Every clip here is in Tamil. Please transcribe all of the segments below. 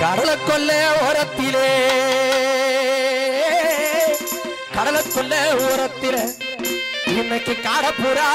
கடலை கொல்ல ஓரத்திலே. கடலை கொல்ல ஓரத்திலே. இன்னைக்கு காடப்புறா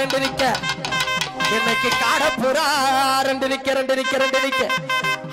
ரெண்டு நிக்க. இன்னைக்கு காடப்புறா ரெண்டு நிக்க ரெண்டு நிக்க ரெண்டு நிக்க.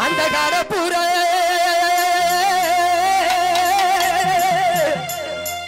அந்த காடப்புற.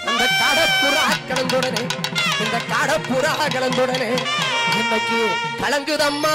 அந்த காடப்புறா கலந்துடனே இந்த காடப்புறா கலந்துடனே இன்னைக்கு கலங்குதம்மா?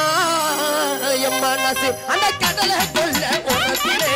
என் மனசு அந்த கடலை கொல்ல உலகத்திலே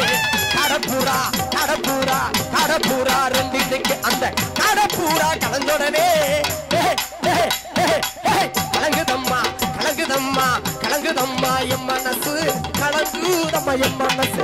கடப்பூரா கடப்பூரா கடப்பூரா ரெண்டு இன்னைக்கு அந்த கடப்பூரா கலந்துடனே கலங்குதம்மா கலங்குதம்மா கலங்குதம்மா என் மனசு. கலங்குதம்மா என் மனசு.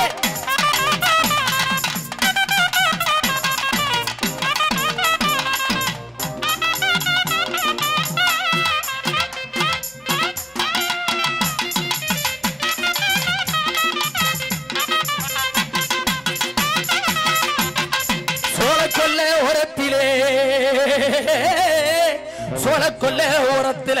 சோழ கொல்ல ஓரத்துல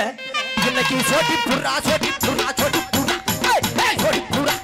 இன்னைக்கு சோட்டி புறா சோட்டி புறா சோட்டி புறா சோடி புறா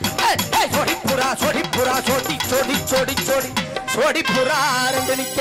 சோடி புறா சோடி புறா சோடி சோடி சோடி. சோடி சோடி புறா ரெண்டு நிக்க.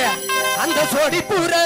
அந்த சோடி புறா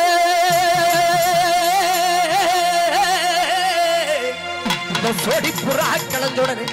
இந்த சோடி புறா கலந்துடனே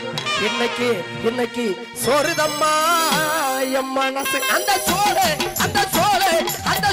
இன்னைக்கு இன்னைக்கு சோறுதம்மா என் மனசு அந்த சோறு அந்த சோறு அந்த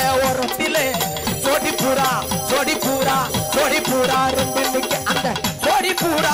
சோறு கொள்ள ஓரத்திலே சோடி புறா சோடி பூரா சோடி பூரா ரெண்டு அந்த சோடி பூரா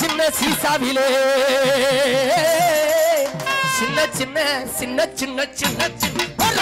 சின்ன சின்ன சீசாவிலே சின்ன சின்ன சின்ன சின்ன சின்ன சின்ன சின்ன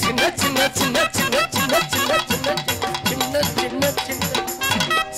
சின்ன சின்ன சின்ன சின்ன சின்ன சின்ன சின்ன சின்ன சின்ன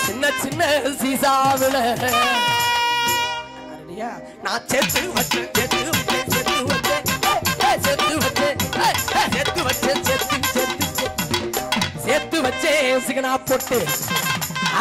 சின்ன சின்ன சீசாவில அரடியா, நான் சேர்த்து வச்சேன் சேர்த்து வச்சேன் சேர்த்து வச்சேன் ஏய், ஏய், சேர்த்து வச்சேன் ஏய், ஏய், சேர்த்து வச்சேன் சேர்த்து சிகனா போட்டு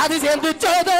அது சேர்ந்து சோத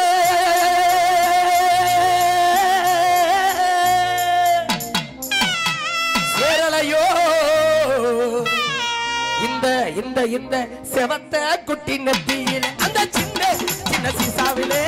இந்த இந்த செவத்த குட்டி நெத்தியில அந்த சின்ன சின்ன சீசாவிலே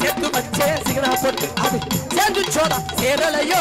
சேர்த்து வச்சே சிகனா போட்டு அது சேர்ந்து சோடா சேரலையோ?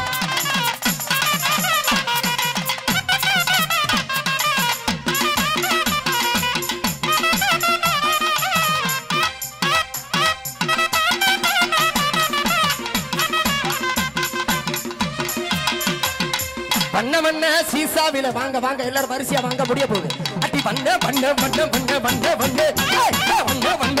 வண்ண வண்ண சீசாவில வாங்க வாங்க எல்லாரும் வரிசையா வாங்க முடிய போகுது. அடி வண்ண வண்ண வண்ண வண்ண வண்ண வண்ண. ஏய், ஏய், வண்ண வண்ண.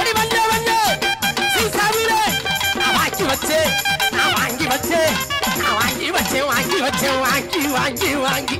அடி வண்ண வண்ண. சீசாவில நான் வாங்கி வச்சேன் நான் வாங்கி வச்சேன் நான் வாங்கி வச்சேன் வாங்கி வச்சேன் வாங்கி வாங்கி வாங்கி.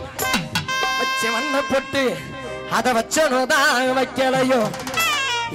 வச்ச வண்ண போட்டு அத வச்சனும் தான் வைக்கலையோ.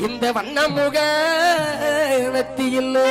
இந்த வண்ண முக இல்லை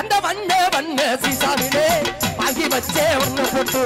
அந்த வண்ண வண்ண சீசாவிலே வாங்கி வச்சே ஒண்ணு போட்டு.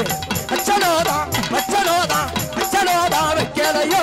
வச்சலோதான் வச்சலோதான் வச்சலோதான் வைக்கலையோ.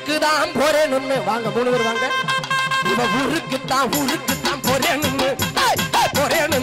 ஊருக்கு தான் போறேன்னு. வாங்க மூணு பேர் வாங்க. இவ ஊருக்கு தான் ஊருக்கு தான் போறேன்னு. போறேன்னு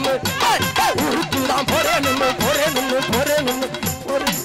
ஊருக்கு தான் போறேன்னு. போறேன்னு போறேன்னு. போறேன்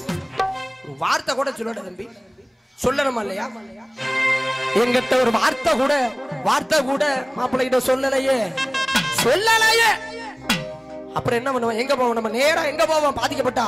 வார்த்தை கூட சொல்லட தம்பி. சொல்லணுமா இல்லையா? எங்கிட்ட ஒரு வார்த்தை கூட வார்த்தை கூட மாப்பிள்ளை கிட்ட சொல்லலையே. சொல்லலையே. அப்புறம் என்ன பண்ணுவோம்? எங்க போவோம்? நம்ம நேரா எங்க போவோம்? பாதிக்கப்பட்டா?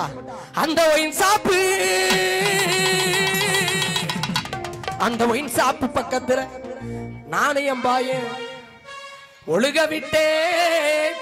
அந்த ஒயின் சாப்பு அந்த ஒயின் சாப்பு பக்கத்துல நாணயம் என் ஒழுக விட்டே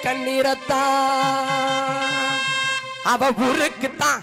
கண்ணீரத்தா. அவ ஊருக்குத்தான்.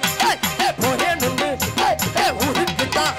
ஒரே நின்று போறேன்னு ஏய், ஏய், ஊருக்குத்தான்.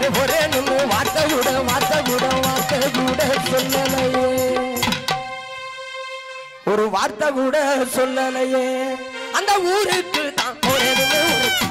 ஏய், போறேன்னு வார்த்தை கூட வார்த்தை கூட வார்த்தை கூட சொல்லலையே. ஒரு வார்த்தை கூட சொல்லலையே. அந்த ஊருக்கு தான் போறேன்னு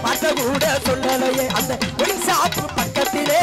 வார்த்தை கூட சொல்லலையே. அந்த ஒயின் பக்கத்திலே